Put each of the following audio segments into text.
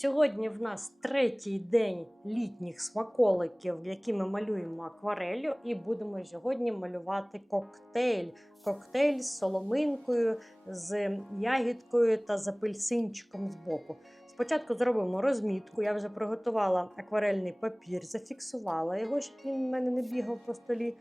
Сьогодні в нас третій день літніх смаколиків, які ми малюємо акварелью, і будемо сьогодні малювати коктейль. Коктейль з соломинкою, з ягідкою та з апельсинчиком збоку. Спочатку зробимо розмітку. Я вже приготувала акварельний папір, зафіксувала його, щоб він в мене не бігав по столі.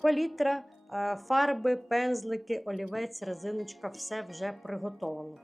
Палітра, е, фарби, пензлики, олівець, резиночка все вже приготовано.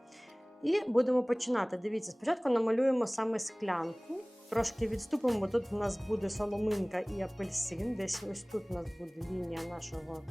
І будемо починати. Дивіться, спочатку намалюємо саме склянку. Трошки відступимо, тут у нас буде соломинка і апельсин. Десь ось тут у нас буде лінія нашого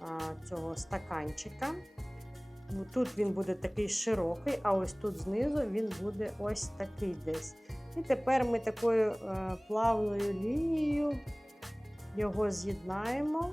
а, цього стаканчика. Ну, Тут він буде такий широкий, а ось тут знизу він буде ось такий десь. І тепер ми такою е, плавною лінією його з'єднаємо.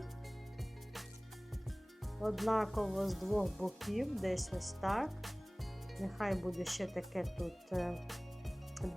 Однаково з двох боків, десь ось так. Нехай буде ще таке тут е,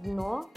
дно.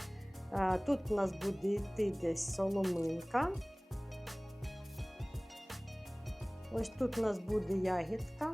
Е, Тут у нас буде йти десь соломинка. Ось тут у нас буде ягідка.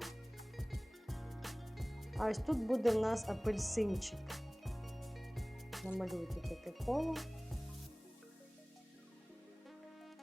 А ось тут буде в нас апельсинчик. Намалюйте таке коло.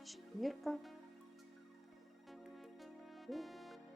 Шкірка. І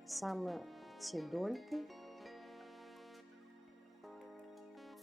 саме ці дольки.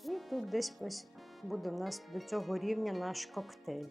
І тут десь ось буде в нас до цього рівня наш коктейль.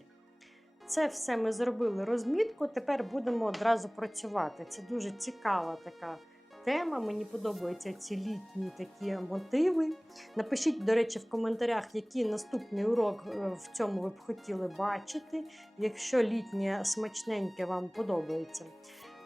Це все ми зробили розмітку. Тепер будемо одразу працювати. Це дуже цікава така тема. Мені подобаються ці літні такі мотиви. Напишіть, до речі, в коментарях, який наступний урок е, в цьому ви б хотіли бачити, якщо літнє смачненьке вам подобається.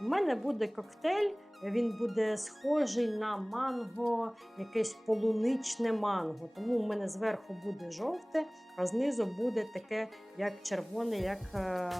У мене буде коктейль. Він буде схожий на манго, якесь полуничне манго. Тому у мене зверху буде жовте, а знизу буде таке, як червоне, як е,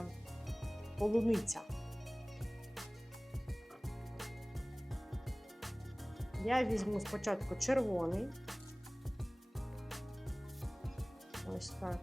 полуниця. Я візьму спочатку червоний. Ось так.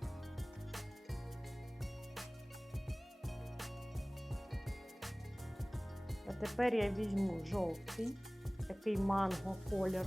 Тепер я візьму жовтий, такий манго колір.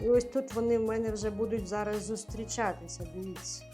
І ось тут вони в мене вже будуть зараз зустрічатися, дивіться.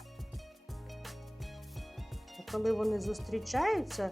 А коли вони зустрічаються,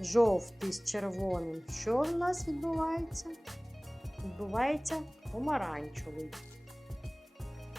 жовтий з червоним, що в нас відбувається? Відбувається помаранчевий.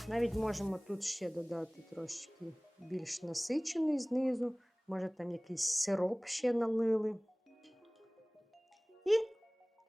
Навіть можемо тут ще додати трошки більш насичений знизу, може там якийсь сироп ще налили. І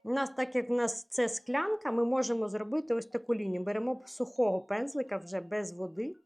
у нас, так як в нас це склянка, ми можемо зробити ось таку лінію. Беремо сухого пензлика вже без води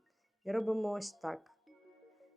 і робимо ось так.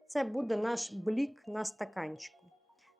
Це буде наш блік на стаканчику.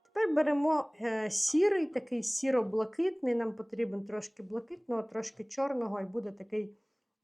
Тепер беремо е, сірий, такий сіро-блакитний, нам потрібен трошки блакитного, трошки чорного, і буде такий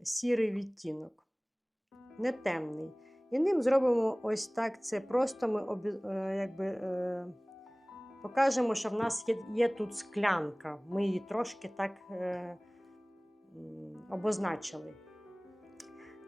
сірий відтінок. Не темний. І ним зробимо ось так. Це просто ми обі, е, якби, е, покажемо, що в нас є, є тут склянка. Ми її трошки так е, обозначили.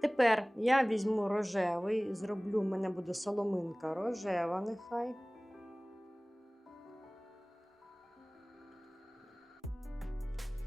Тепер я візьму рожевий, зроблю, в мене буде соломинка рожева, нехай.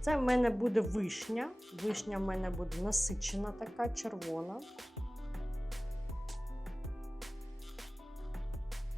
Це в мене буде вишня. Вишня в мене буде насичена, така червона.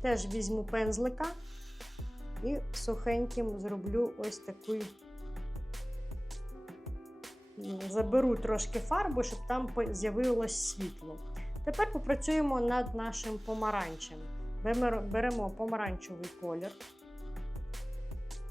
Теж візьму пензлика і сухеньким зроблю ось такий. Заберу трошки фарби, щоб там з'явилось світло. Тепер попрацюємо над нашим помаранчем. Беремо помаранчевий колір.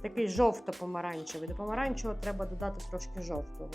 Такий жовто-помаранчевий. До помаранчевого треба додати трошки жовтого.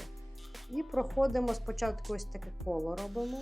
І проходимо спочатку ось таке коло робимо.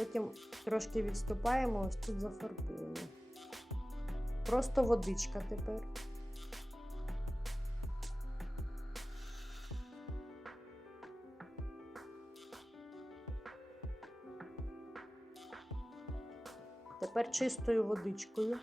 Потім трошки відступаємо, ось тут зафарбуємо. Просто водичка тепер. Тепер чистою водичкою.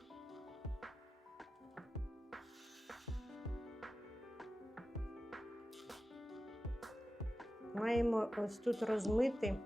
Маємо ось тут розмити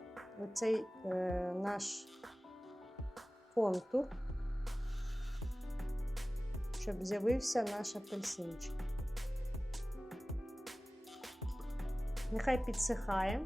оцей е, наш контур, щоб з'явився наш апельсинчик. Нехай підсихає.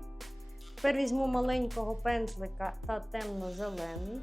Тепер візьму маленького пензлика та темно-зелений,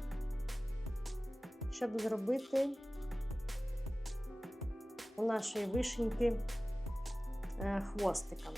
щоб зробити у нашої вишеньки е, хвостика.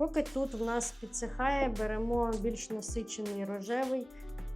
Поки тут в нас підсихає, беремо більш насичений рожевий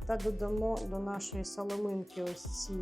та додамо до нашої соломинки ось ці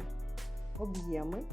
об'єми.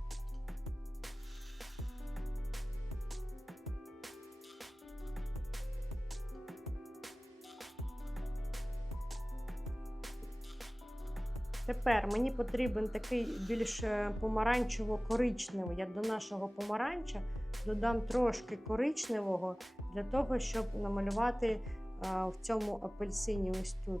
Тепер мені потрібен такий більш е, помаранчево-коричневий. Я до нашого помаранча додам трошки коричневого для того, щоб намалювати в цьому апельсині ось тут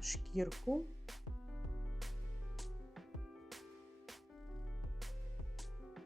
шкірку.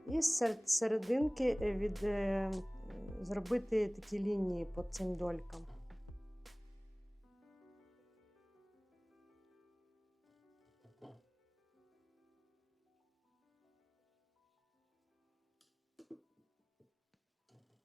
І з сер- серединки е, від, е, зробити такі лінії по цим долькам.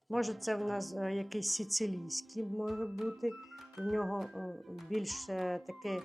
Може, це в нас е, якийсь сицилійський може бути. В нього е, більш таке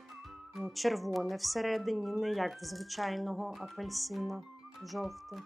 червоне всередині, не як в звичайного апельсина жовте.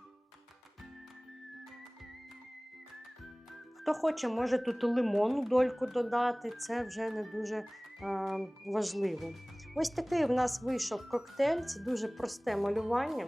Хто хоче, може тут лимонну дольку додати, це вже не дуже е, важливо. Ось такий в нас вийшов коктейль, це дуже просте малювання.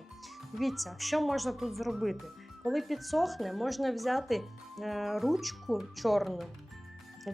Дивіться, що можна тут зробити? Коли підсохне, можна взяти е, ручку чорну,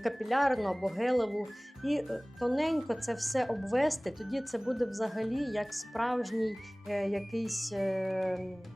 капілярну або гелеву, і е, тоненько це все обвести. Тоді це буде взагалі як справжній е, якийсь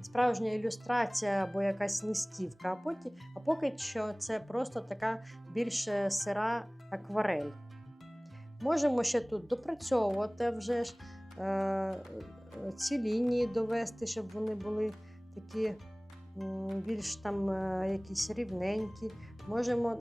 справжня ілюстрація або якась листівка. А потім, а поки що це просто така більш сира акварель. Можемо ще тут допрацьовувати вже ж ці лінії довести, щоб вони були такі більш там е, якісь рівненькі. Можемо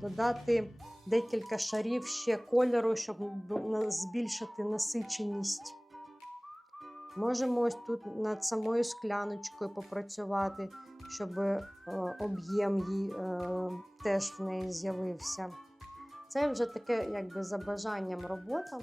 додати декілька шарів ще кольору, щоб збільшити насиченість. Можемо ось тут над самою скляночкою попрацювати, щоб е, об'єм їй е, теж в неї з'явився. Це вже таке, якби за бажанням робота.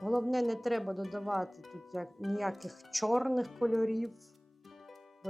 Головне, не треба додавати тут як, ніяких чорних кольорів,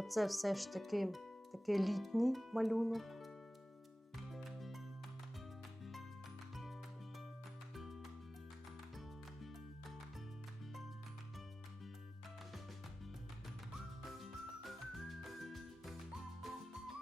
бо це все ж таки такий літній малюнок.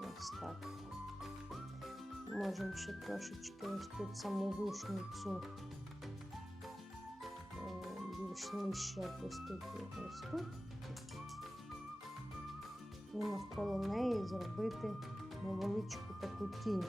Ось так. Можемо ще трошечки ось тут саму вишню цю е, більш нижче опустити ось тут. І навколо неї зробити невеличку таку тінь.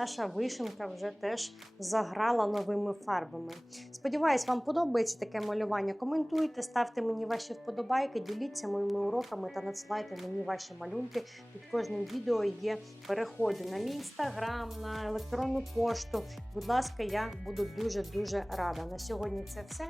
Наша вишенка вже теж заграла новими фарбами. Сподіваюсь, вам подобається таке малювання. Коментуйте, ставте мені ваші вподобайки, діліться моїми уроками та надсилайте мені ваші малюнки. Під кожним відео є переходи на мій інстаграм, на електронну пошту. Будь ласка, я буду дуже дуже рада. На сьогодні це все.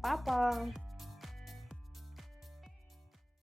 Па-па!